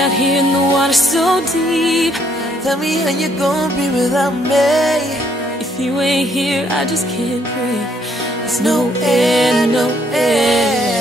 out here in the water so deep. Tell me how you gonna be without me. If you ain't here, I just can't breathe. There's no, no air, no air.